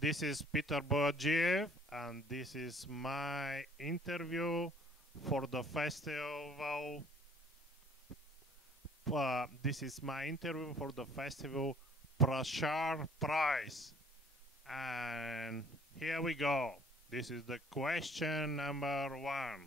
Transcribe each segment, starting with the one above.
This is Peter Boiadzhieff, and this is my interview for the festival. Uh, this is my interview for the festival Parashar Prize. And here we go. This is the question number one.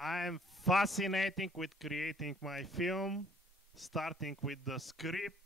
I'm fascinating with creating my film, starting with the script,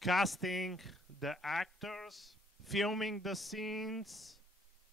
casting the actors, filming the scenes,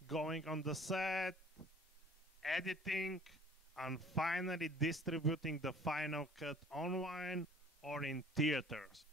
going on the set, editing, and finally distributing the final cut online or in theaters.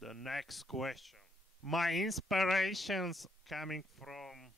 The next question. My inspirations coming from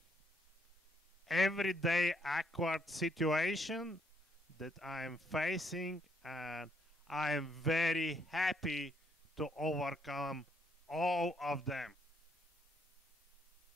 everyday awkward situation that I'm facing and I am very happy to overcome all of them.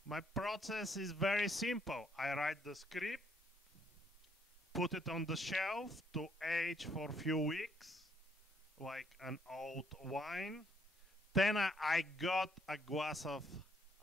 My process is very simple. I write the script, put it on the shelf to age for a few weeks, like an old wine. Then I, I got a glass of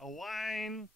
wine,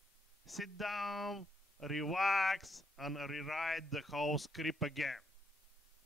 sit down, relax, and rewrite the whole script again.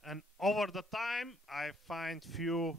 And over the time, I find few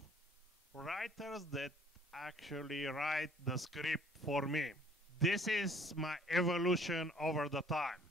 writers that actually write the script for me. This is my evolution over the time.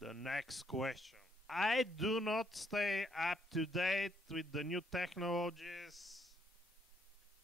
The next question. I do not stay up to date with the new technologies,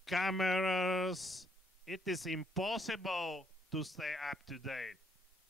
cameras. It is impossible to stay up to date.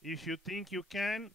If you think you can,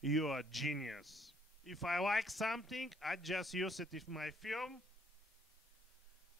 you are genius. If I like something, I just use it in my film.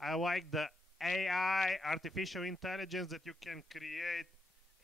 I like the AI, artificial intelligence, that you can create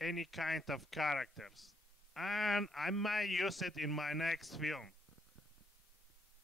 any kind of characters. And I might use it in my next film.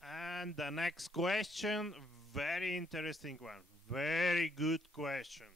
And the next question, very interesting one. Very good question.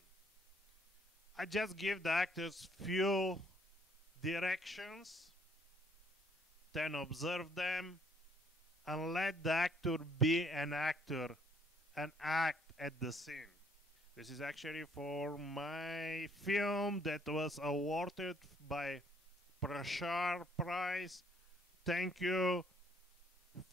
I just give the actors few directions, then observe them, and let the actor be an actor and act at the scene. This is actually for my film that was awarded by Parashar Prize. Thank you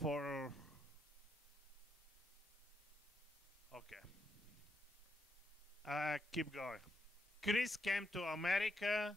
for. Okay. Uh, keep going. Chris came to America.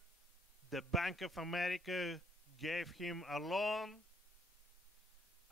The Bank of America gave him a loan,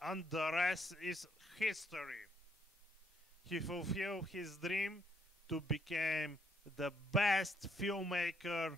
and the rest is history. He fulfilled his dream to become the best filmmaker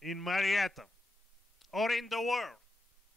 in Marietta or in the world?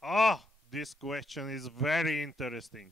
Oh, this question is very interesting.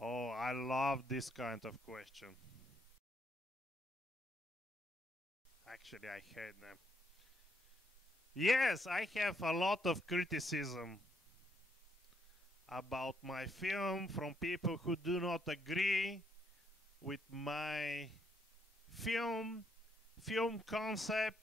Oh, I love this kind of question. Actually, I hate them. Yes, I have a lot of criticism about my film from people who do not agree with my film, film concept,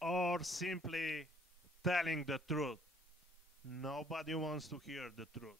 or simply telling the truth. Nobody wants to hear the truth.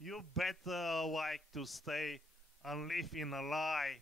You better like to stay and live in a lie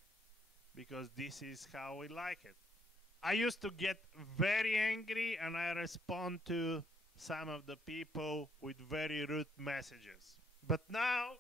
because this is how we like it. I used to get very angry and I respond to some of the people with very rude messages. But now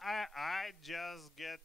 I I just get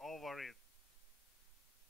over it.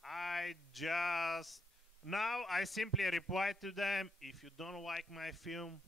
I just now I simply reply to them if you don't like my film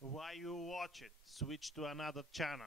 why you watch it? Switch to another channel.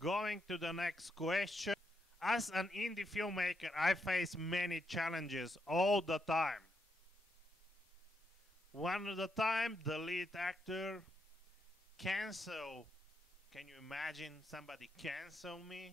Going to the next question. As an indie filmmaker I face many challenges all the time. One of the time the lead actor cancel can you imagine somebody cancel me?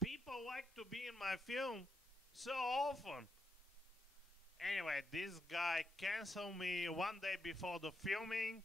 People like to be in my film so often. Anyway, this guy canceled me one day before the filming.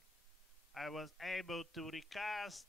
I was able to recast,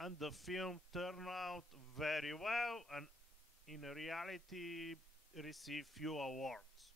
and the film turned out very well, and in reality, received few awards.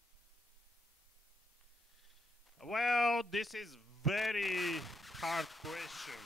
Well, this is very hard question.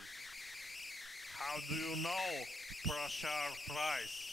How do you know Parashar Prize?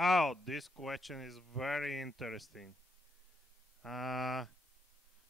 Oh, this question is very interesting. Uh,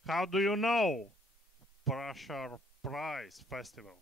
how do you know Parashar Prize Festival?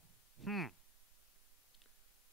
Hmm.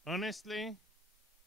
Honestly,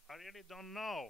I really don't know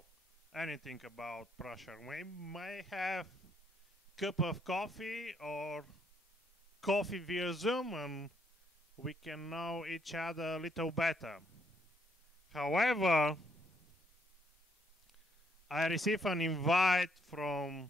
anything about Pressure. We may have a cup of coffee or coffee via Zoom and we can know each other a little better. However, I received an invite from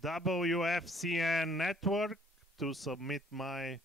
WFCN Network to submit my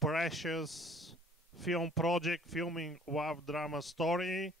precious film project, filming Love Drama Story,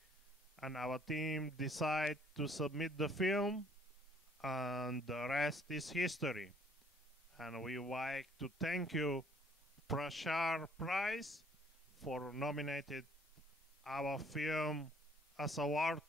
and our team decided to submit the film, and the rest is history. And we like to thank you, Parashar Prize, for nominated our film as award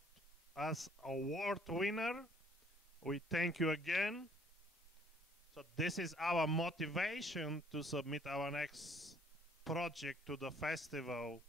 as award winner. We thank you again. So this is our motivation to submit our next project to the festival.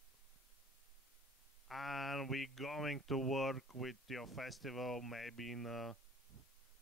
And we're going to work with your festival maybe in a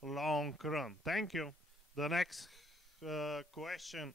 long run. Thank you. The next uh, question.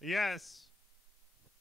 Yes,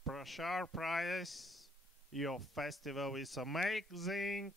Parashar Prize, your festival is amazing,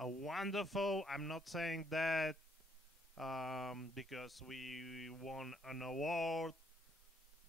uh, wonderful. I'm not saying that um, because we won an award,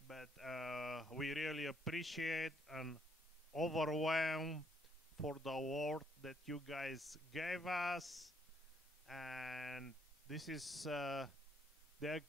but uh, we really appreciate and overwhelmed for the award that you guys gave us. And this is uh, the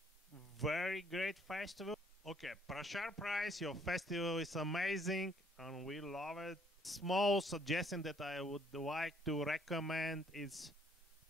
very great festival. Okay, Parashar Prize, your festival is amazing and we love it. Small suggestion that I would like to recommend is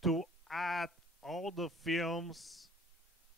to add all the films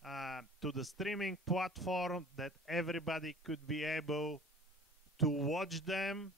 uh, to the streaming platform that everybody could be able to watch them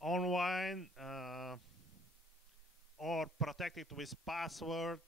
online uh, or protect it with password.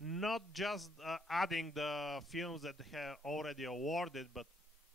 Not just uh, adding the films that have already awarded but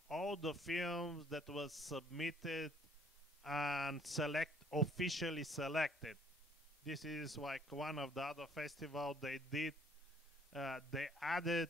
all the films that was submitted and select officially selected. This is like one of the other festival they did uh, they added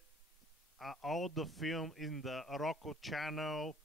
uh, all the film in the Roku channel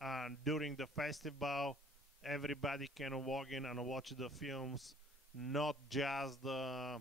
and during the festival everybody can walk in and watch the films not just the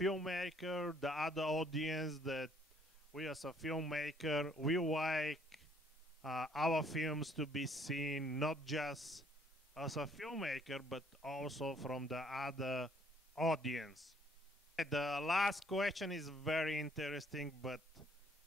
filmmaker the other audience that we as a filmmaker we like uh, our films to be seen not just as a filmmaker, but also from the other audience. The last question is very interesting, but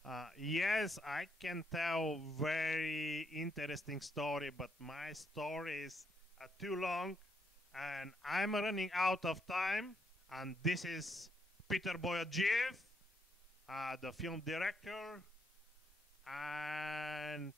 uh, yes, I can tell very interesting story, but my stories are too long, and I'm running out of time. And this is Peter Boiadzhieff, uh, the film director, and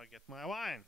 I my line.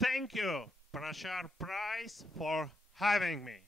Thank you, Parashar Prize, for having me.